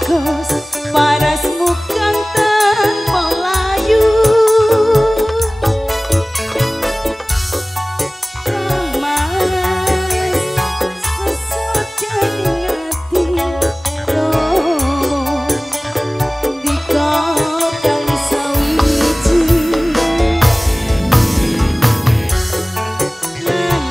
because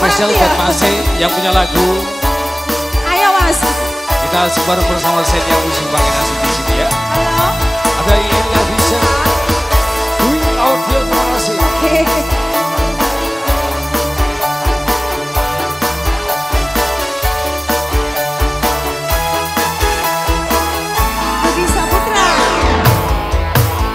spesial buat Mas yang punya lagu. Ayo Mas. Kita bareng bersama Sen yang sumbangin asik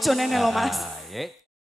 ojo jenenge lo Mas.